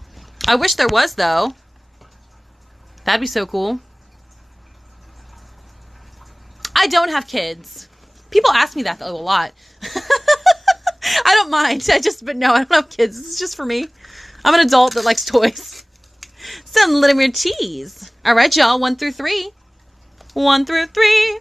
I wish there was though. That'd be so cool. I don't have kids. People ask me that though a lot. I don't mind. I just, but no, I don't have kids. This is just for me. I'm an adult that likes toys. Some little more cheese. All right, y'all. One through three. One through three.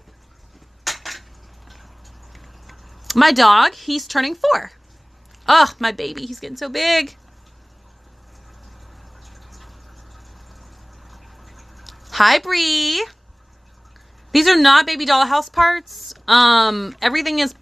My dog, he's turning four. Oh, my baby, he's getting so big. Hi, Bree. These are not baby doll house parts. Um, everything is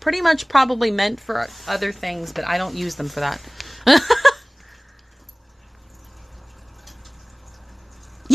pretty much probably meant for other things, but I don't use them for that. yeah,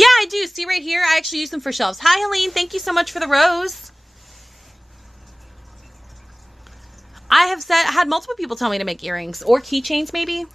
I do. See right here, I actually use them for shelves. Hi, Helene. Thank you so much for the rose. I have said had multiple people tell me to make earrings or keychains, maybe.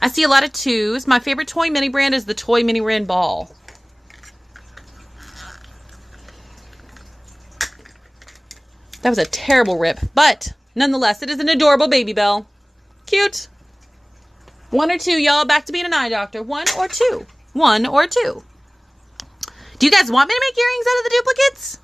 I see a lot of twos. My favorite toy mini brand is the Toy Mini Brand Ball. That was a terrible rip, but nonetheless, it is an adorable Babybel. Cute. One or two, y'all. Back to being an eye doctor. One or two. One or two. Do you guys want me to make earrings out of the duplicates?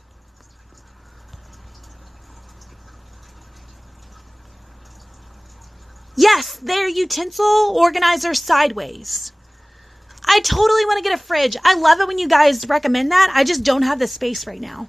Yes, they're utensil organizer sideways. I totally want to get a fridge. I love it when you guys recommend that. I just don't have the space right now.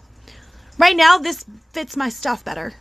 Right now, this fits my stuff better.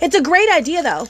It's a great idea, though.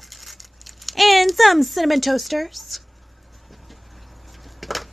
And some cinnamon toasters.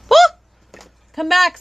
Woo! Come back.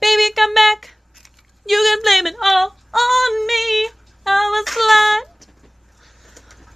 Baby, come back. You can blame it all on me. I was blind.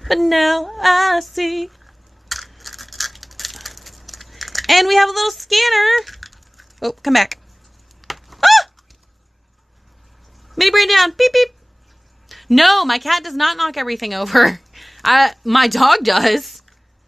But now I see. And we have a little scanner. Oh, come back. Ah! Mini brain down. Beep, beep. No, my cat does not knock everything over. I, my dog does.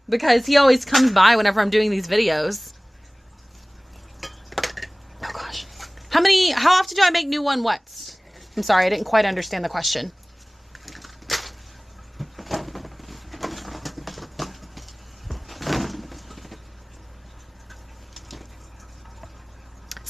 Because he always comes by whenever I'm doing these videos. Oh gosh. How many, how often do I make new one what's? I'm sorry, I didn't quite understand the question.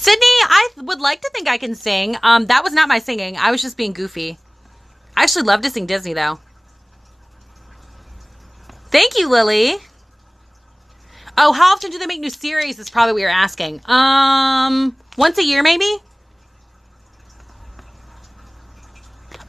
Sydney, I would like to think I can sing. Um, that was not my singing. I was just being goofy. I actually love to sing Disney though. Thank you, Lily. Oh, how often do they make new series? Is probably what you're asking. Um, once a year, maybe.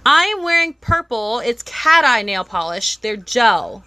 I am wearing purple. It's cat eye nail polish. They're gel.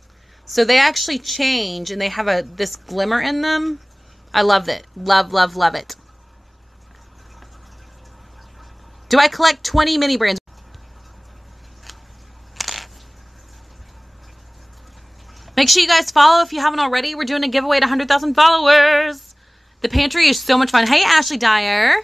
So they actually change and they have a this glimmer in them. I love it. Love, love, love it. Do I collect 20 mini brands? Make sure you guys follow if you haven't already. We're doing a giveaway to 100,000 followers. The pantry is so much fun. Hey, Ashley Dyer.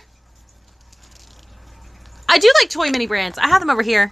I do like toy mini brands. I have them over here.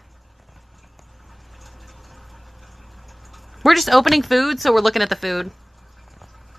We're just opening food, so we're looking at the food.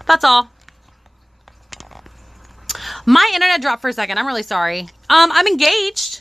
That's all. My internet dropped for a second. I'm really sorry. Um, I'm engaged.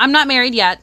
I'm not married yet.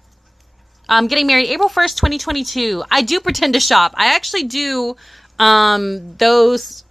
I'm getting married April 1st, 2022. I do pretend to shop. I actually do um, those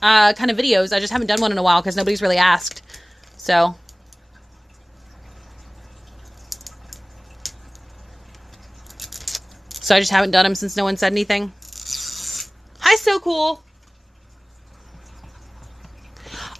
uh, kind of videos. I just haven't done one in a while because nobody's really asked. So. So I just haven't done them since no one said anything. Hi, so cool.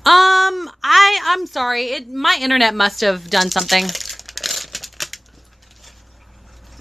Um, I I'm sorry. It my internet must have done something.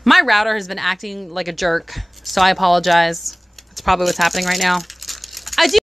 My router has been acting like a jerk, so I apologize. That's probably what's happening right now. I do.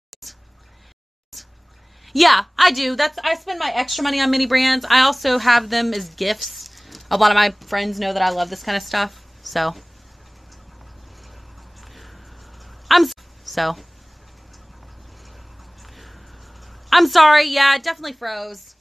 Yeah, I do. That's I spend my extra money on mini brands. I also have them as gifts. A lot of my friends know that I love this kind of stuff, so I'm so I'm sorry. Yeah, it definitely froze.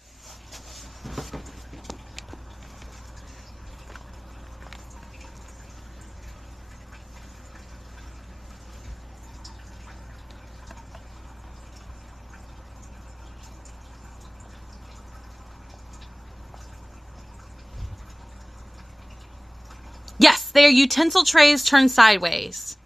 Yes, they are utensil trays turned sideways.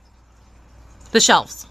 The shelves.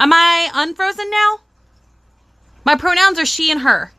Am I unfrozen now? My pronouns are she and her.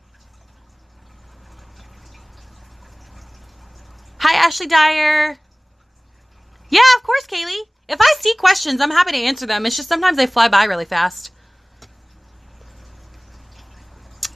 Hi, Ashley Dyer. Yeah, of course, Kaylee. If I see questions, I'm happy to answer them. It's just sometimes they fly by really fast.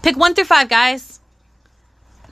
Pick one through five, guys.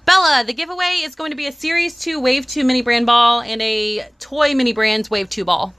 Bella, the giveaway is going to be a Series 2 Wave 2 mini brand ball and a Toy Mini Brands Wave 2 ball.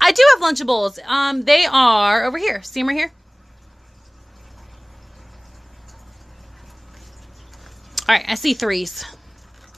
I do have Lunchables. Um, they are over here. See them right here? All right, I see threes.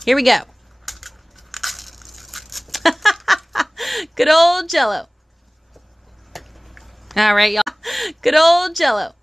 Here we go. Good old Jello. All right, y'all. Good old Jello.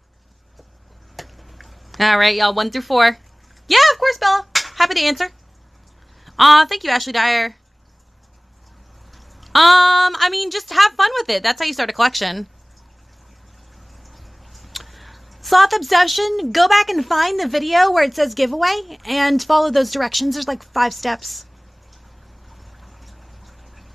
All right, y'all. One through four. Yeah, of course, Bella. Happy to answer. Aw, uh, thank you, Ashley Dyer. Um, I mean, just have fun with it. That's how you start a collection. Sloth Obsession, go back and find the video where it says giveaway and follow those directions. There's like five steps.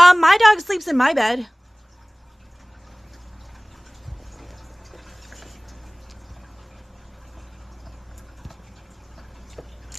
Um, my dog sleeps in my bed.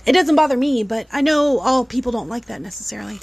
It doesn't bother me, but I know all people don't like that necessarily.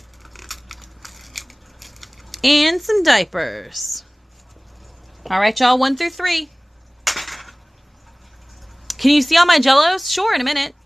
And some diapers. All right, y'all, one through three. Can you see all my jellos? Sure, in a minute.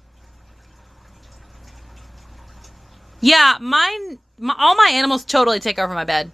Yeah, mine, my, all my animals totally take over my bed.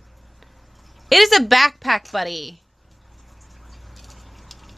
It is a backpack buddy.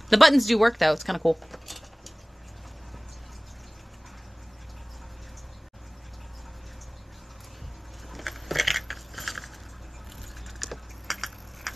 The buttons do work, though. It's kind of cool.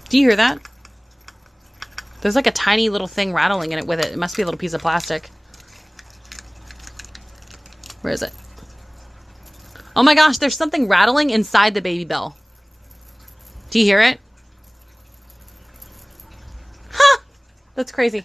Do you hear that? There's like a tiny little thing rattling in it with it. It must be a little piece of plastic. Where is it? Oh my gosh, there's something rattling inside the Babybel. Do you hear it? Huh! That's crazy.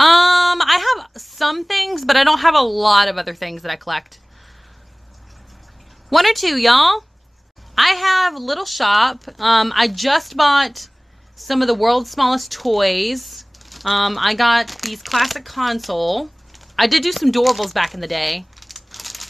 Um, I have some things, but I don't have a lot of other things that I collect. One or two, y'all. I have a Little Shop. Um, I just bought some of the world's smallest toys. Um, I got these classic console. I did do some Doorables back in the day.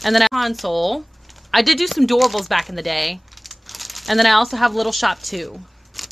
And then I console. I did do some doorables back in the day. And then I also have Little Shop 2.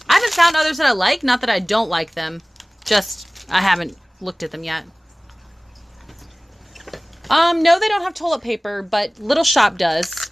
I haven't found others that I like. Not that I don't like them. Just, I haven't looked at them yet. Um, no, they don't have toilet paper, but Little Shop does.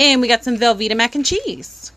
And we got some Velveeta mac and cheese.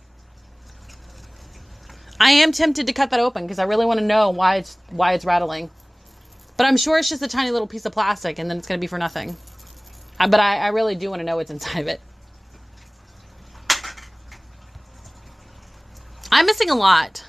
I am tempted to cut that open because I really want to know why it's why it's rattling. But I'm sure it's just a tiny little piece of plastic and then it's going to be for nothing. Uh, but I, I really do want to know what's inside of it. I'm missing a lot.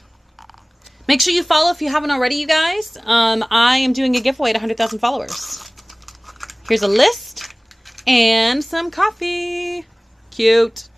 Make sure you follow if you haven't already, you guys. Um, I am doing a giveaway at 100,000 followers. Here's a list and some coffee. Cute.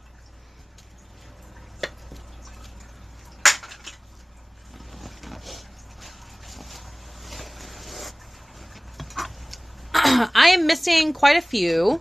I am missing quite a few.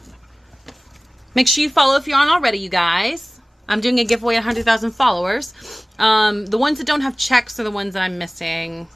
Make sure you follow if you aren't already, you guys. I'm doing a giveaway at 100,000 followers. Um, the ones that don't have checks are the ones that I'm missing.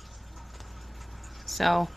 So.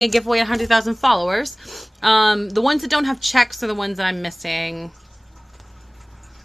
A giveaway at 100,000 followers. Um, the ones that don't have checks are the ones that I'm missing.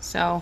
So.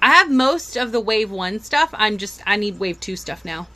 I have most of the wave one stuff. I'm just, I need wave two stuff now.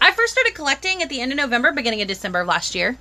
I first started collecting at the end of November, beginning of December of last year.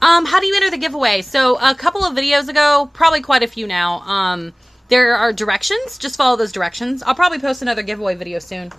Um, how do you enter the giveaway? So a couple of videos ago, probably quite a few now, um, there are directions. Just follow those directions. I'll probably post another giveaway video soon.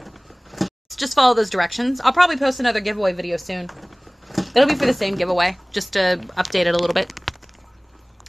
Just follow those directions. I'll probably post another giveaway video soon. It'll be for the same giveaway, just to update it a little bit.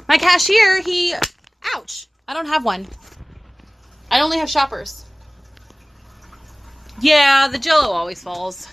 My cashier, he... Ouch! I don't have one. I only have shoppers. Yeah, the jello always falls.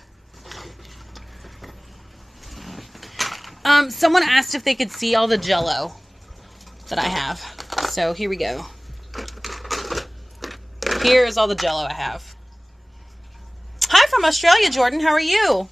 Um, someone asked if they could see all the jello that I have. So here we go. Here is all the jello I have. Hi from Australia, Jordan. How are you?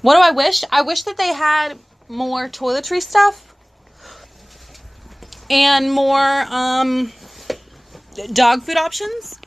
What do I wish? I wish that they had more toiletry stuff and more um, dog food options.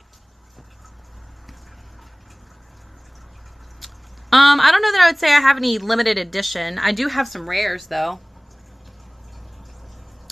Um, I don't know that I would say I have any limited edition. I do have some rares though.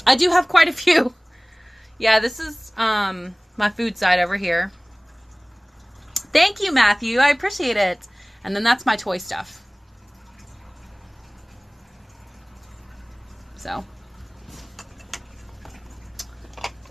I do have quite a few. Yeah, this is um my food side over here. Thank you, Matthew. I appreciate it. And then that's my toy stuff. So,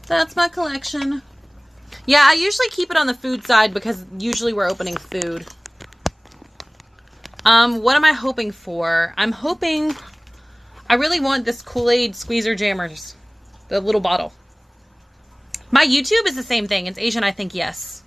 that's my collection. Yeah, I usually keep it on the food side because usually we're opening food. Um, what am I hoping for? I'm hoping I really want this Kool-Aid squeezer jammers. The little bottle. My YouTube is the same thing. It's Asian I think yes.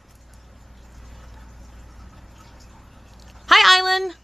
Island.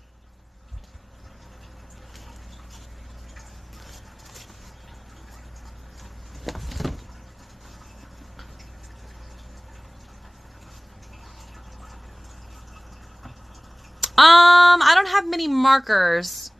Um, I don't have many markers.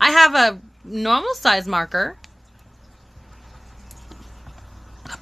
I have a normal size marker.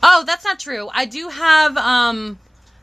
Oh, that's not true. I do have, um,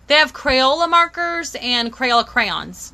they have Crayola markers and Crayola crayons.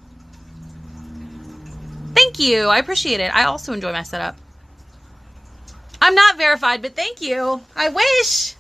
Thank you. I appreciate it. I also enjoy my setup. I'm not verified, but thank you. I wish.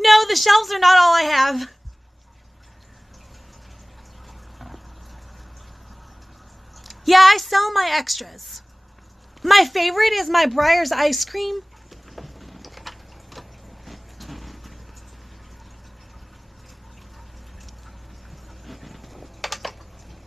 no, the shelves are not all I have. Yeah, I sell my extras. My favorite is my Breyers ice cream.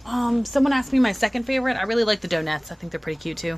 Um, someone asked me my second favorite. I really like the donuts. I think they're pretty cute too.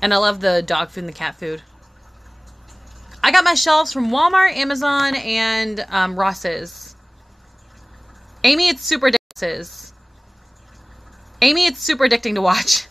And I love the dog food and the cat food. I got my shelves from Walmart, Amazon, and um, Ross's. Amy, it's super addicting. Amy, it's super addicting to watch.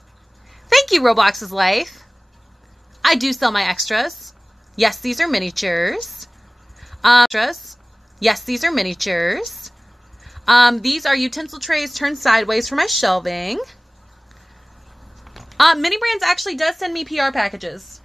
Thank you, Roblox's Life. I do sell my extras. Yes, these are miniatures. Um, extras. Yes, these are miniatures. Um, these are utensil trays turned sideways for my shelving. Uh, Mini Brands actually does send me PR packages.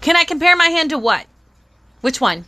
Can I compare my hand to what? Which one?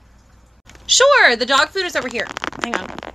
Sure, the dog food is over here. Hang on.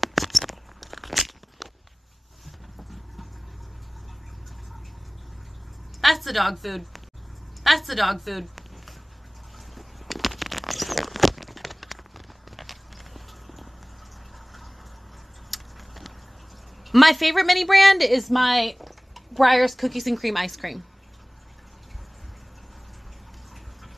That's the dog food. That's the dog food. My favorite mini brand is my Breyers cookies and cream ice cream.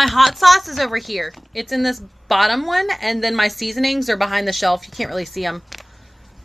My hot sauce is over here. It's in this bottom one, and then my seasonings are behind the shelf. You can't really see them.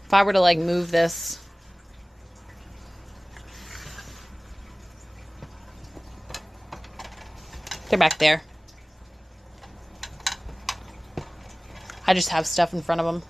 If I were to like move this. They're back there. I just have stuff in front of them.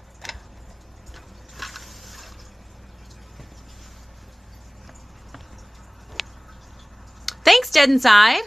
Thanks, Dead Inside.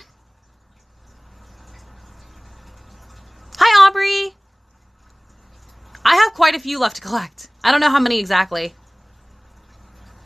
Hi, Aubrey. I have quite a few left to collect. I don't know how many exactly.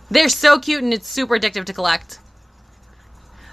They're so cute and it's super addictive to collect.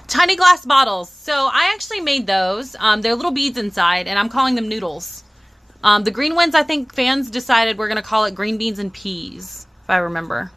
Tiny glass bottles. So I actually made those. Um, they're little beads inside, and I'm calling them noodles. Um, the green ones, I think fans decided we're going to call it green beans and peas, if I remember.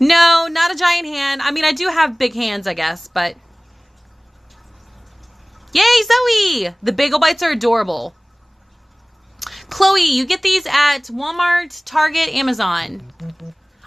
no, not a giant hand. I mean, I do have big hands, I guess, but. Yay, Zoe! The bagel bites are adorable. Chloe, you get these at Walmart, Target, Amazon.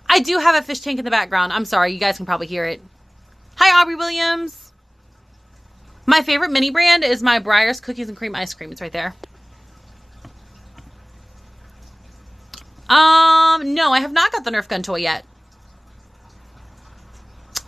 I do have a fish tank in the background. I'm sorry, you guys can probably hear it. Hi, Aubrey Williams. My favorite mini brand is my Breyers cookies and cream ice cream. It's right there. Um, no, I have not got the Nerf gun toy yet.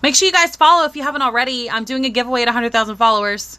Make sure you guys follow if you haven't already. I'm doing a giveaway at 100,000 followers.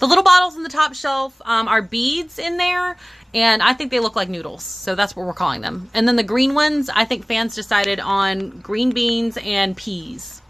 The little bottles in the top shelf um, are beads in there, and I think they look like noodles, so that's what we're calling them. And then the green ones, I think fans decided on green beans and peas.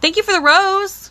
Thank you for the rose.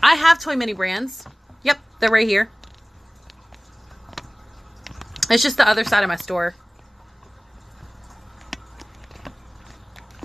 I have toy mini brands. Yep, they're right here. It's just the other side of my store.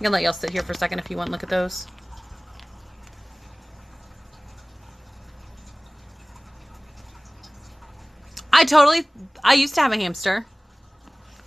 I'm gonna let y'all sit here for a second if you want to look at those. I totally, I used to have a hamster.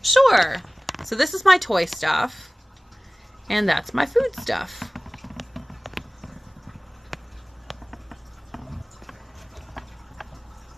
Sure. So this is my toy stuff. And that's my food stuff.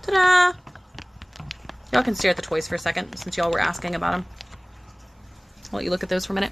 Ta-da! Y'all can stare at the toys for a second since y'all were asking about them. I'll let you look at those for a minute.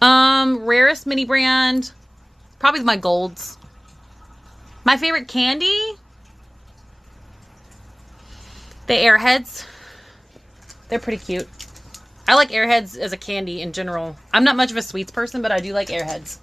Um, rarest mini brand, probably my golds. My favorite candy, the Airheads. They're pretty cute. I like Airheads as a candy in general. I'm not much of a sweets person, but I do like Airheads.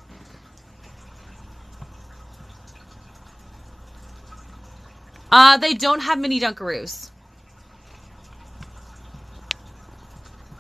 Uh, they don't have mini Dunkaroos.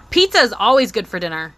Pizza is always good for dinner.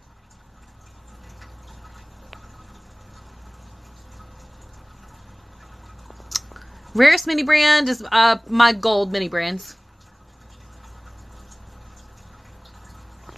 Rarest mini brand is uh, my gold mini brands.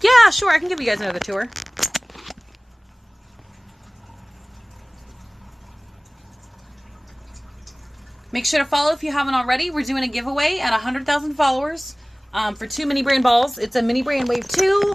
Yeah, sure. I can give you guys another tour. Make sure to follow if you haven't already. We're doing a giveaway at 100,000 followers um, for two mini brand balls. It's a mini brand wave 2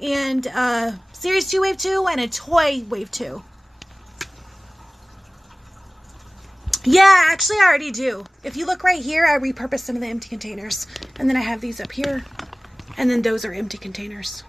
and uh, series 2 wave 2 and a toy wave 2. Yeah, actually I already do. If you look right here, I repurposed some of the empty containers. And then I have these up here. And then those are empty containers.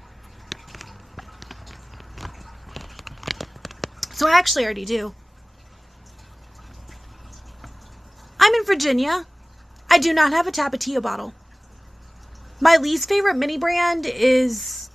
So I actually already do. I'm in Virginia. I do not have a Tapatio bottle. My least favorite mini brand is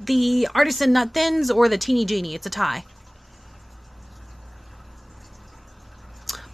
the Artisan Nut Thins or the Teeny Genie. It's a tie.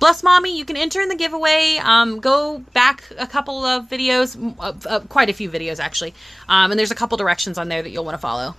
Bless Mommy, you can enter in the giveaway. Um, go back a couple of videos, uh, uh, quite a few videos actually. Um, and there's a couple directions on there that you'll want to follow.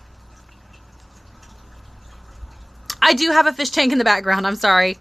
I do have a fish tank in the background. I'm sorry.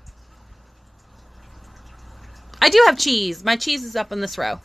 I do have cheese. My cheese is up in this row.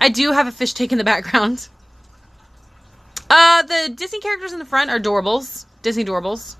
I do have a fish tank in the background. Uh, the Disney characters in the front are Doorables. Disney Doorables.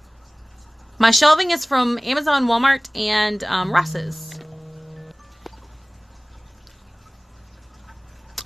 My shelving is from Amazon, Walmart, and um, Ross's.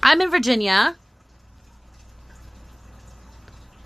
I'm in Virginia.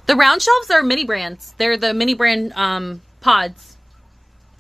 The round shelves are mini brands. They're the mini brand um, pods.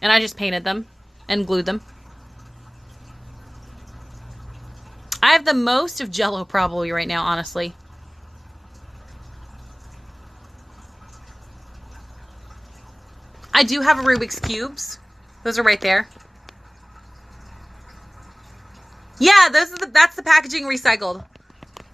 And I just painted them and glued them. I have the most of Jello probably right now, honestly. I do have a Rubik's Cubes. Those are right there. Yeah, those are the, that's the packaging recycled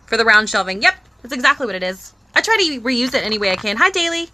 for the round shelving. Yep, that's exactly what it is. I try to reuse it any way I can. Hi, Daily.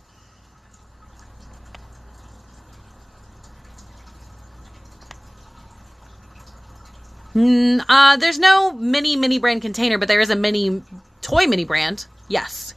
Mm, uh, there's no mini mini brand container, but there is a mini toy mini brand. Yes.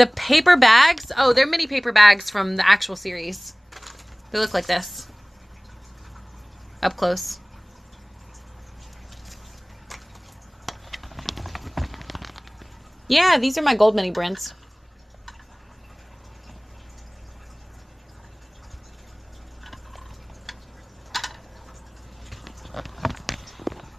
The paper bags. Oh, they're mini paper bags from the actual series. They look like this. Up close. Yeah, these are my gold mini brands.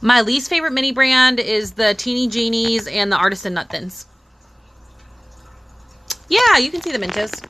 My least favorite mini brand is the Teeny Genies and the Artisan Nut Thins. Yeah, you can see the Mentos.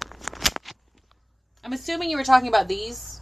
I'm assuming you were talking about these.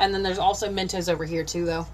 And then there's also Mentos over here too, though.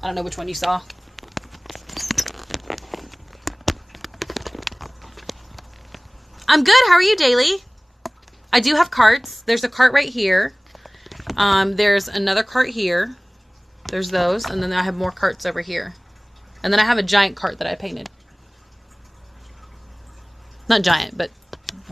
I don't know which one you saw. I'm good. How are you, Daily? I do have carts. There's a cart right here. Um, there's another cart here. There's those. And then I have more carts over here. And then I have a giant cart that I painted. Not giant, but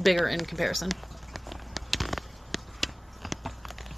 bigger in comparison.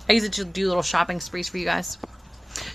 I use it to do little shopping sprees for you guys.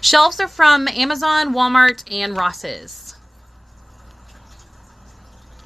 Shelves are from Amazon, Walmart, and Ross's.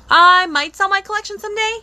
I might sell my collection someday.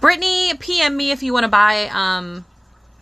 Brittany, PM me if you want to buy um,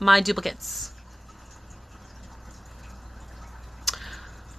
my duplicates.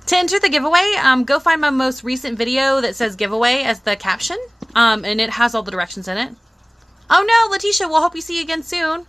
To enter the giveaway, um, go find my most recent video that says giveaway as the caption. Um, and it has all the directions in it. Oh no, Letitia, we'll hope you see you again soon.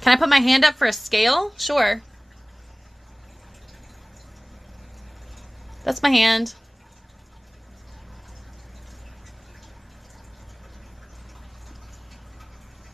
Can I put my hand up for a scale? Sure. That's my hand.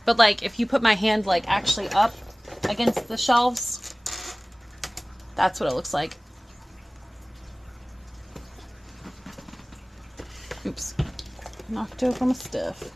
But like if you put my hand like actually up against the shelves, that's what it looks like. Oops. Knocked over my stuff.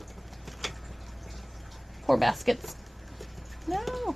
Poor baskets. No.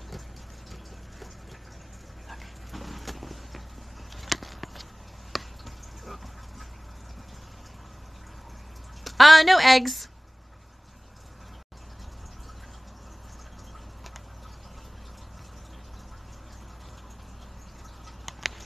Uh, no eggs.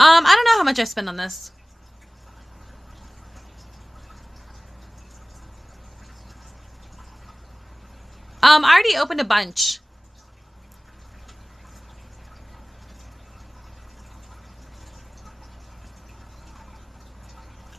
Um, I don't know how much I spend on this. Um, I already opened a bunch.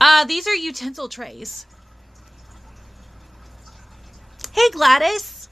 Uh, these are utensil trays. Hey, Gladys.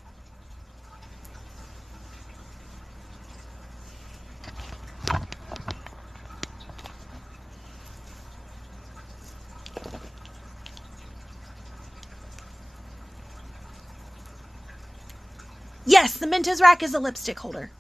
Mentos rack is a lipstick holder.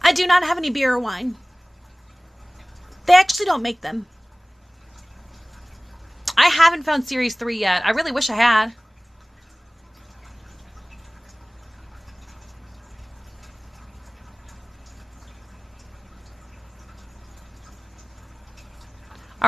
I do not have any beer or wine. They actually don't make them. I haven't found series three yet. I really wish I had.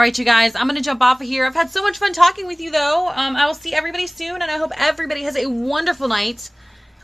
All right, you guys, I'm going to jump off of here. I've had so much fun talking with you, though. Um, I will see everybody soon, and I hope everybody has a wonderful night.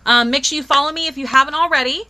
Um, make sure you follow me if you haven't already.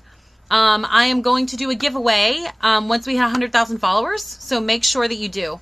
Um, I am going to do a giveaway um, once we hit 100,000 followers, so make sure that you do.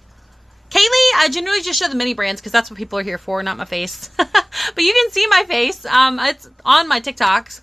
Kaylee, I generally just show the mini brands because that's what people are here for, not my face. but you can see my face. Um, it's on my TikToks.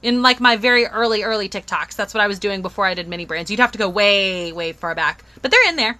In like my very early, early TikToks. That's what I was doing before I did mini brands. You'd have to go way, way far back. But they're in there.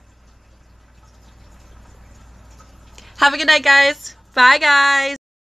Have a good night, guys. Bye, guys.